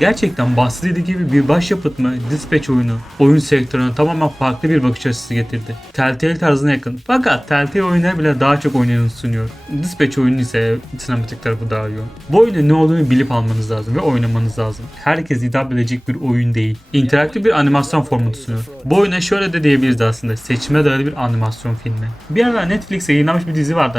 Gerçekten bahsedildiği gibi bir başyapıt mı Dispatch oyunu oyun sektörüne tamamen farklı bir bakış açısı getirdi. Telltale tarzına yakın. Fakat Telltale oyunları bile daha çok oynanın sunuyor. Dispatch oyunu ise sinematik tarafı daha yoğun. Bu oyunun ne olduğunu bilip almanız lazım ve oynamanız lazım. Herkes hitap edecek bir oyun değil. İnteraktif bir animasyon formatı sunuyor. Bu oyuna şöyle de diyebiliriz aslında. Seçime dayalı bir animasyon filmi. Bir ara Netflix'e yayınlanmış bir dizi vardı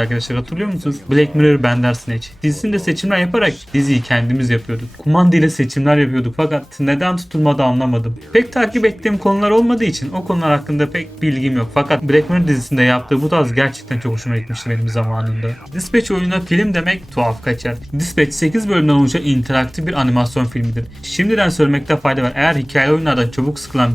arkadaşlar hatırlıyor musunuz? Black Mirror Bandersnatch. Dizisinde seçimler yaparak diziyi kendimiz yapıyorduk. Kumanda ile seçimler yapıyorduk fakat neden tutulmadı anlamadım. Pek takip ettiğim konular olmadığı için o konular hakkında pek bilgim yok. Fakat Black Mirror dizisinde yaptığı bu tarz gerçekten çok hoşuma gitmişti benim zamanında. Dispatch oyununa film demek tuhaf kaçar. Dispatch 8 bölümden oluşan interaktif bir animasyon filmidir. Şimdiden söylemekte fayda var. Eğer hikaye oyunlardan çabuk sıkılan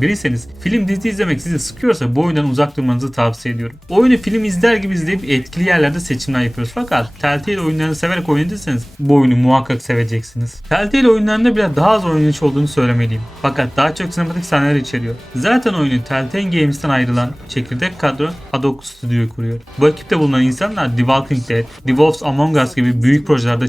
biriyseniz film dizi izlemek sizi sıkıyorsa bu oyundan uzak durmanızı tavsiye ediyorum. Oyunu film izler gibi izleyip etkili yerlerde seçimler yapıyoruz. Fakat Telltale oyunlarını severek oynadıysanız bu oyunu muhakkak seveceksiniz. Telltale oyunlarında bile daha az oynanış olduğunu söylemeliyim. Fakat daha çok sinematik sahneler içeriyor. Zaten oyunu Telltale Games'ten ayrılan çekirdek kadro Haddock Studio kuruyor. Bu ekipte bulunan insanlar The Walking Dead, The Wolves Among Us gibi büyük projelerde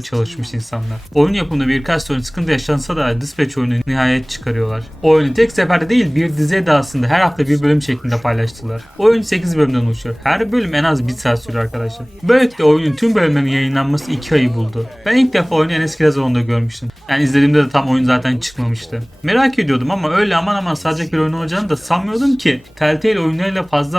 çalışmış insanlar. Oyun yapımında birkaç sorun sıkıntı yaşansa da Dispatch oyunu nihayet çıkarıyorlar. Oyunu tek seferde değil bir dizi edasında her hafta bir bölüm şeklinde paylaştılar. Oyun 8 bölümden oluşuyor. Her bölüm en az 1 saat sürüyor arkadaşlar. Böylelikle oyunun tüm bölümlerinin yayınlanması 2 ayı buldu. Ben ilk defa oyunu Enes Kirazoğlu'nda görmüştüm. Yani izlediğimde de tam oyun zaten çıkmamıştı. Merak ediyordum ama öyle aman aman sadece bir oyun olacağını da sanmıyordum ki Telltale oyunlarıyla fazla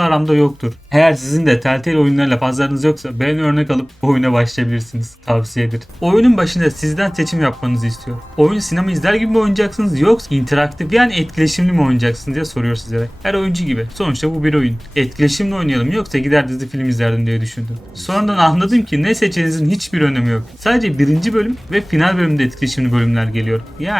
aramda yoktur. Eğer sizin de Telltale oyunlarıyla fazla aranız yoksa beni örnek alıp bu oyuna başlayabilirsiniz. Tavsiyedir. Oyunun başında sizden seçim yapmanızı istiyor. Oyunu sinema izler gibi mi oynayacaksınız yoksa interaktif yani etkileşimli mi oynayacaksınız diye soruyor sizlere. Her oyuncu gibi. Sonuçta bu bir oyun. Etkileşimli oynayalım yoksa gider dizi film izlerdim diye düşündüm. Sonradan anladım ki ne seçeceğinizin hiçbir önemi yok. Sadece birinci bölüm ve final bölümde etkileşimli bölümler geliyor. Yani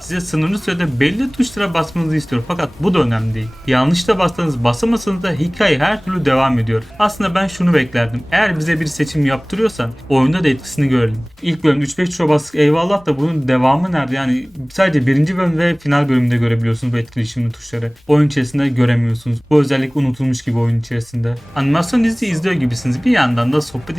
size sınırlı sürede belli tuşlara basmanızı istiyor fakat bu da önemli değil. Yanlış da bassanız basamasanız da hikaye her türlü devam ediyor. Aslında ben şunu beklerdim. Eğer bize bir seçim yaptırıyorsan oyunda da etkisini görelim. İlk bölüm 3-5 tuşa bastık eyvallah da bunun devamı nerede? Yani sadece birinci bölüm ve final bölümde görebiliyorsunuz bu etkileşimli tuşları. Oyun içerisinde göremiyorsunuz. Bu özellik unutulmuş gibi oyun içerisinde. Animasyon dizi izliyor gibisiniz. Bir yandan da sohbet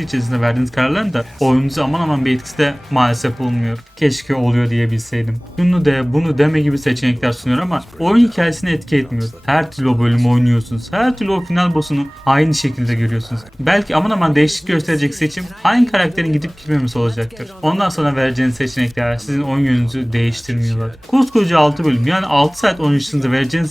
içerisinde verdiğiniz kararların da oyununuza aman aman bir etkisi de maalesef olmuyor. Keşke oluyor diyebilseydim. Şunu de bunu deme gibi seçenekler sunuyor ama oyun hikayesine etki etmiyor. Her türlü o bölümü oynuyorsunuz. Her türlü o final boss'unu aynı şekilde görüyorsunuz. Belki aman aman değişik gösterecek seçim hangi karakterin gidip gitmemesi olacaktır. Ondan sonra vereceğiniz seçenekler sizin oyun yönünüzü değiştirmiyorlar. Koskoca 6 bölüm yani 6 saat oynayışınızda vereceğiniz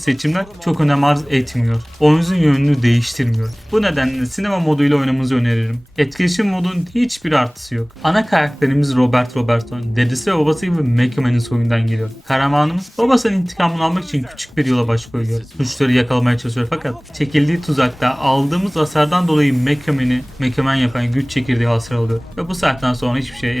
seçimler çok önem arz etmiyor. Oyununuzun yönünü değiştirmiyor. Bu nedenle sinema moduyla oynamanızı öneririm. Etkileşim modunun hiçbir artısı yok. Ana karakterimiz Robert Robertson. Dedesi ve babası gibi McMahon'in soyundan geliyor. Kahramanımız babasının intikamını almak için küçük bir yola baş koyuyor. Suçları yakalamaya çalışıyor fakat çekildiği tuzakta aldığımız hasardan dolayı McMahon'i McMahon yapan güç çekirdeği hasar alıyor. Ve bu saatten sonra hiçbir şey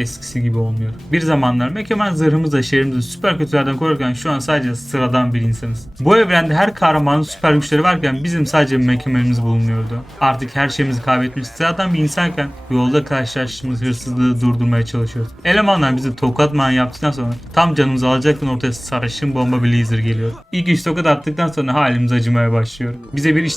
eskisi gibi olmuyor. Bir zamanlar McMahon zırhımızla şehrimizi süper kötülerden korurken şu an sadece sıradan bir insanız. Bu evrende her kahramanın süper güçleri varken bizim sadece McMahon'imiz bulunuyordu. Artık her şeyimizi kaybetmiş sıradan bir insanken yolda karşılaştığımız hırsızlığı durdurmaya çalışıyoruz. Elemanlar bizi tokat yaptıktan sonra tam canımızı alacakken ortaya sarışın bomba blazer geliyor. İlk üç tokat attıktan sonra halimiz acımaya başlıyor. Bize bir iş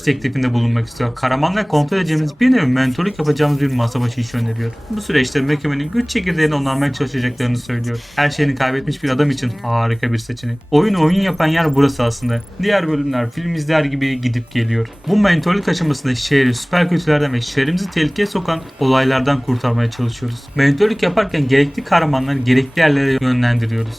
teklifinde bulunmak istiyor. Karamanla kontrol edeceğimiz bir nevi mentorluk yapacağımız bir masa başı iş öneriyor. Bu süreçte McKemen'in güç çekirdeğini onarmaya çalışacaklarını söylüyor. Her şeyini kaybetmiş bir adam için harika bir seçenek. Oyunu oyun yapan yer burası aslında. Diğer bölümler film izler gibi gidip geliyor. Bu mentorluk aşamasında şehri süper kötülerden ve şehrimizi tehlikeye sokan olaylardan kurtarmaya çalışıyoruz. Mentorluk yaparken gerekli kahramanları gerekli yerlere yönlendiriyoruz.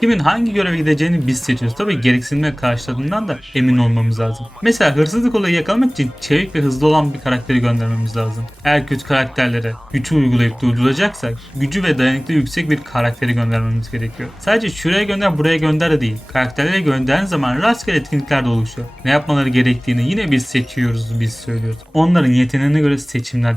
Kimin hangi göreve gideceğini biz seçiyoruz. Tabi gereksinimle karşıladığından da emin olmamız lazım. Mesela hırsızlık olayı yakalamak için çevik ve hızlı olan bir karakteri göndermemiz lazım. Eğer kötü karakterlere gücü uygulayıp durduracaksak gücü ve dayanıklı yüksek bir karakteri göndermemiz gerekiyor. Sadece şuraya gönder buraya gönder de değil. Karakterlere gönderdiğin zaman rastgele etkinlikler de oluşuyor. Ne yapmaları gerektiğini yine biz seçiyoruz, biz söylüyoruz. Onların yeteneğine göre seçimler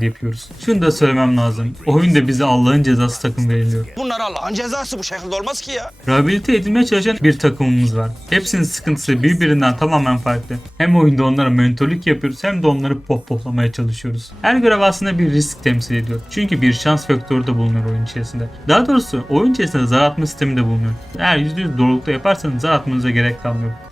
yapıyoruz. Şunu da söylemem lazım. Oyunda bize Allah'ın cezası takım veriliyor. Bunlar Allah'ın cezası bu şekilde olmaz ki ya. Rehabilite edilmeye çalışan bir takımımız var. Hepsinin sıkıntısı birbirinden tamamen farklı. Hem oyunda onlara mentorluk yapıyoruz hem de onları pohpohlamaya çalışıyoruz. Her görev aslında bir risk temsil ediyor. Çünkü bir şans faktörü de bulunuyor oyun içerisinde. Daha doğrusu oyun içerisinde zar atma sistemi de bulunuyor. Eğer %100 doğrulukta yaparsanız zar atmanıza gerek kalmıyor.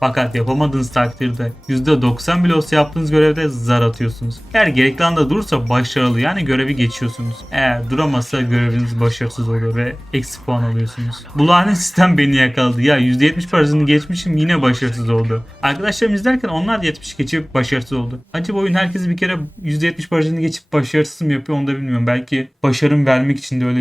Fakat yapamadığınız takdirde %90 bile olsa yaptığınız görevde zar atıyorsunuz. Eğer gerekli anda durursa başarılı yani görevi geçiyorsunuz. Eğer duramazsa göreviniz başarısız oluyor ve eksi puan alıyorsunuz. Bu lanet sistem beni yakaladı. Ya %70 parasını geçmişim yine başarısız oldu. Arkadaşlarım izlerken onlar da 70 geçip başarısız oldu. Acaba oyun herkesi bir kere %70 parasını geçip başarısız mı yapıyor onu da bilmiyorum. Belki başarım vermek için de öyle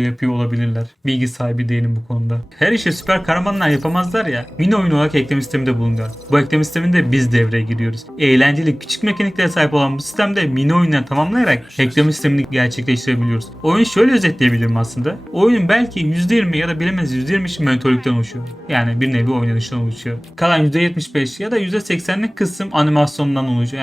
yapıyor olabilirler. Bilgi sahibi değilim bu konuda. Her işi süper kahramanlar yapamazlar ya. Mini oyun olarak eklem sisteminde bulunuyor. Bu eklem sisteminde biz devreye giriyoruz. Eğlenceli küçük mekaniklere sahip olan bu sistemde mini oyunları tamamlayarak eklem sistemini gerçekleştirebiliyoruz. Oyunu şöyle özetleyebilirim aslında. Oyunun belki %20 ya da bilemez %20 mentorluktan oluşuyor. Yani bir nevi oynanıştan oluşuyor. Kalan %75 ya da %80'lik kısım animasyondan oluşuyor.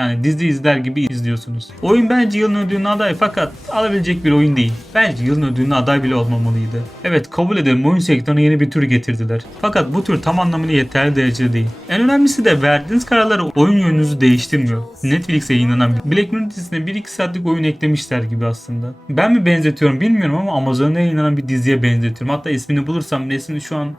Yani dizi izler gibi izliyorsunuz. Oyun bence yılın ödülüne aday fakat alabilecek bir oyun değil. Bence yılın ödülüne aday bile olmamalıydı. Evet kabul ederim oyun sektörüne yeni bir tür getirdiler. Fakat bu tür tam anlamıyla yeterli derecede değil. En önemlisi de verdiğiniz kararları oyun yönünüzü değiştirmiyor. Netflix'e yayınlanan Black Mirror dizisine 1-2 saatlik oyun eklemişler gibi aslında. Ben mi benzetiyorum bilmiyorum ama Amazon'da yayınlanan bir diziye benzetiyorum. Hatta ismini bulursam resmini şu an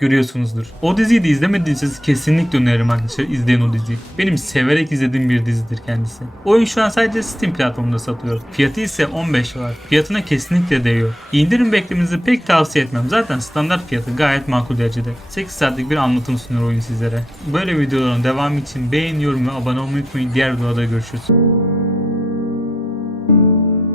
görüyorsunuzdur. O diziyi de izlemediyseniz kesinlikle öneririm arkadaşlar izleyin o diziyi. Benim severek izlediğim bir dizidir kendisi. Oyun şu an sadece Steam platformunda satılıyor. Fiyatı ise 15 dolar. Fiyatına kesinlikle değiyor. İndirim beklemenizi pek tavsiye etmem. Zaten standart fiyatı gayet makul derecede. 8 saatlik bir anlatım sunuyor oyun sizlere. Böyle videoların devamı için beğen, yorum ve abone olmayı unutmayın. Diğer videoda görüşürüz.